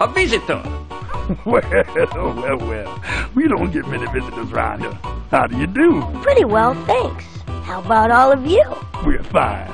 A visitor. Well, well, well. We don't get many visitors around here. How do you do? Pretty well, thanks. How about all of you? We're fine.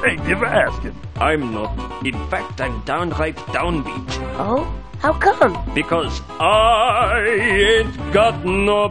Thank you for asking. I'm not. In fact, I'm downright downbeat. Oh? How come? Because I ain't got nobody.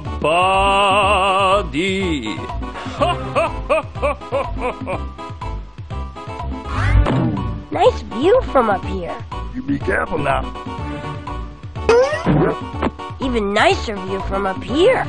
Nice view from up here. You be careful now. Even nicer view from up here.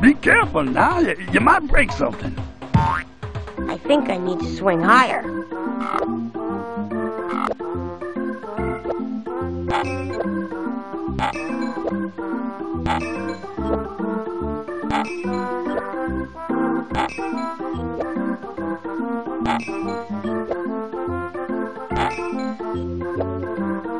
Be careful now. You, you might break something. I think I need to swing higher.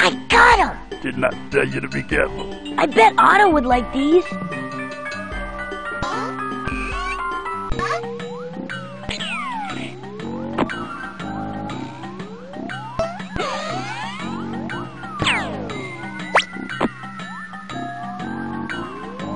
I got him! Didn't I tell you to be careful? I bet Otto would like these.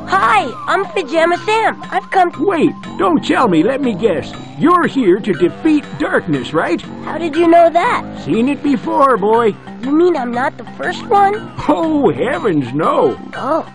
Hi, I'm Pajama Sam. I've come. Wait, don't tell me, let me guess. You're here to defeat darkness, right? How did you know that? Seen it before, boy. You mean I'm not the first one? Oh, heavens, no. Oh.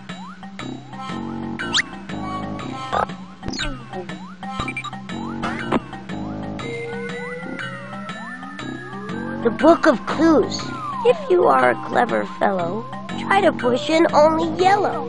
The Book of Clues. If you are a clever fellow, try to push in only yellow.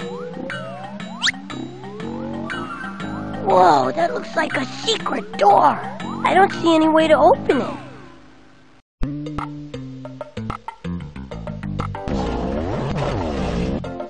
Whoa, that looks like a secret door. I don't see any way to open it.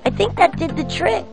I think that did the trick.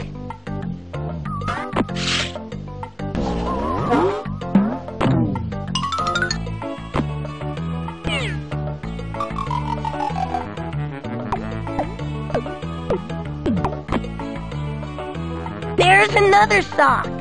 There's another sock.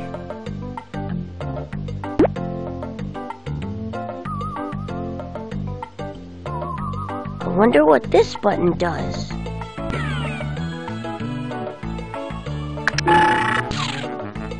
Wonder what this button does.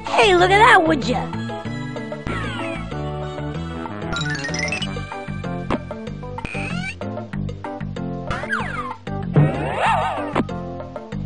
Hey, look at that, would ya?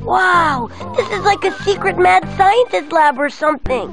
Wow, this is like a secret mad scientist lab or something.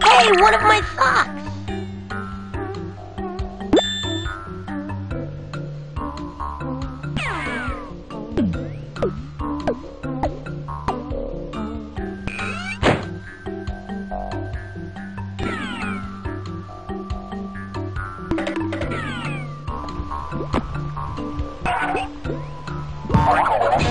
Hey, one of my socks!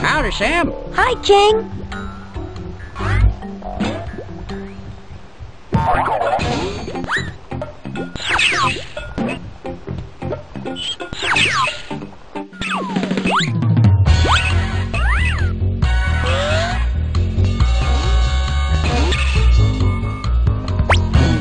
Howdy, Sam. Hi, King.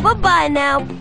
Bye-bye now.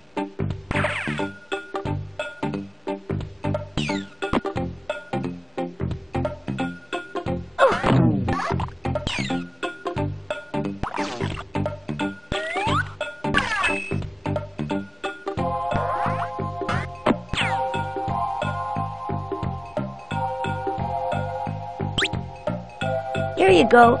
You go.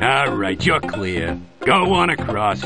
All right, you're clear. Go on across.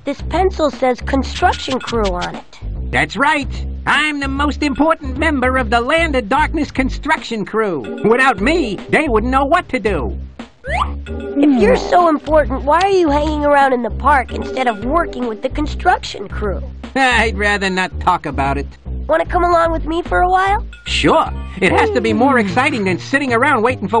This pencil says construction crew on it. That's right. I'm the most important member of the Land of Darkness construction crew. Without me, they wouldn't know what to do. If you're so important, why are you hanging around in the park instead of working with the construction crew? I'd rather not talk about it. Want to come along with me for a while? Sure. It has to be more exciting than sitting around waiting for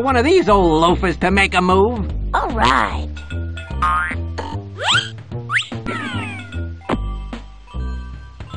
one of these old loafers to make a move. All right.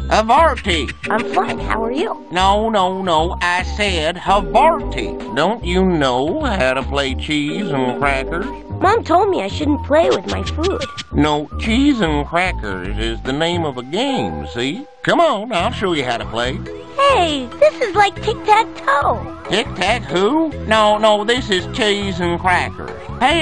Havarti. I'm fine. How are you? No, no, no. I said Havarti. Don't you know how to play cheese and crackers? Mom told me I shouldn't play with my food. No, cheese and crackers is the name of a game, see? Come on, I'll show you how to play. Hey, this is like tic-tac-toe. Tic-tac-who? No, no, this is cheese and crackers. Pay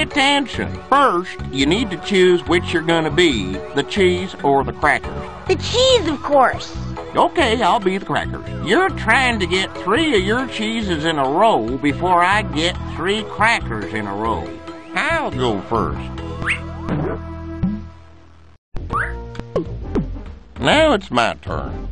attention. First, you need to choose which you're gonna be, the cheese or the crackers. The cheese, of course. Okay, I'll be the crackers. You're trying to get three of your cheeses in a row before I get three crackers in a row. I'll go first. Now it's my turn.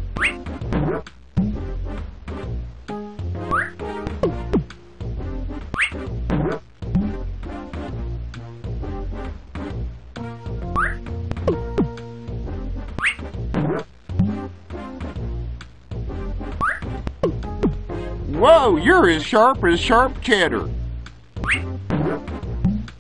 Whoa, you're as sharp as sharp cheddar.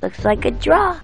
Looks like a draw.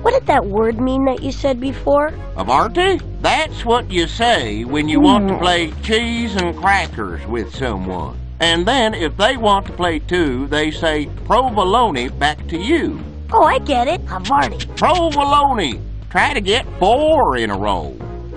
What did that word mean that you said before? Avarti? That's what you say when you want to play cheese and crackers with someone. And then if they want to play too, they say provolone back to you. Oh, I get it. Havarti. Provolone! Try to get four in a row.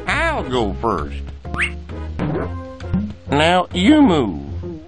I'll go first. Now you move.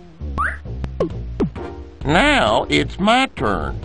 Now it's my turn.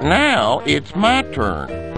Now it's my turn.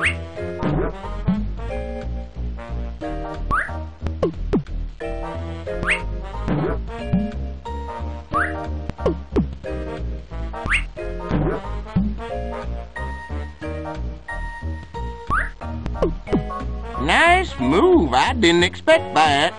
Nice move. I didn't expect that.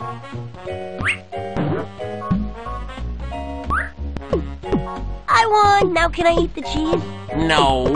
I won. Now can I eat the cheese? No.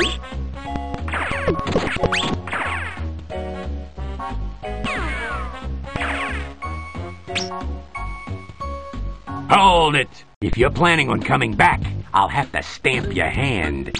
Hold it! If you're planning on coming back, I'll have to stamp your hand.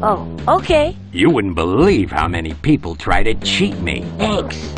Oh, okay. You wouldn't believe how many people try to cheat me. Thanks.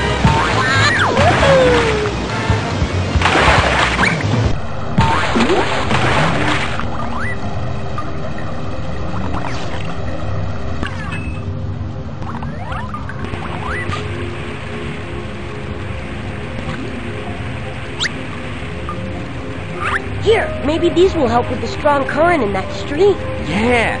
Here, maybe these will help with the strong current in that stream. Yeah.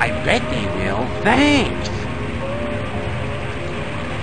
I bet they will. Thanks.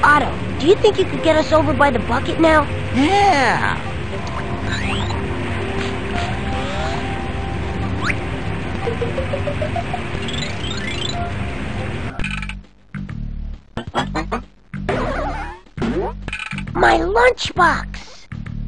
Otto, do you think you could get us over by the bucket now? Yeah. My lunchbox!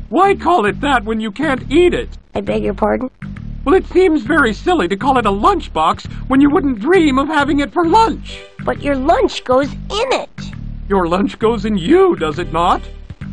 Why call it that when you can't eat it? I beg your pardon? Well, it seems very silly to call it a lunchbox when you wouldn't dream of having it for lunch. But your lunch goes in it. Your lunch goes in you, does it not?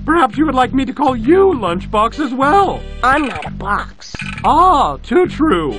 Perhaps you would like me to call you Lunchbox as well. I'm not a box. Ah, too true.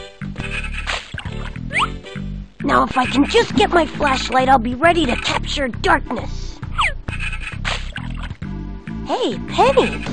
Now, if I can just get my flashlight, I'll be ready to capture darkness. Hey, Penny!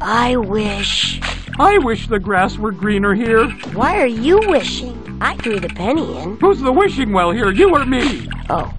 I wish. I wish the grass were greener here. Why are you wishing? I threw the penny in. Who's the wishing well here, you or me? Oh.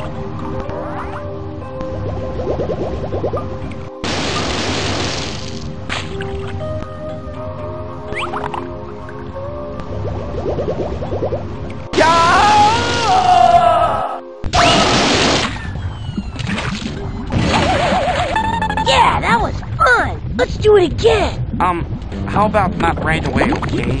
Let's do it again. Um, how about not right away, okay?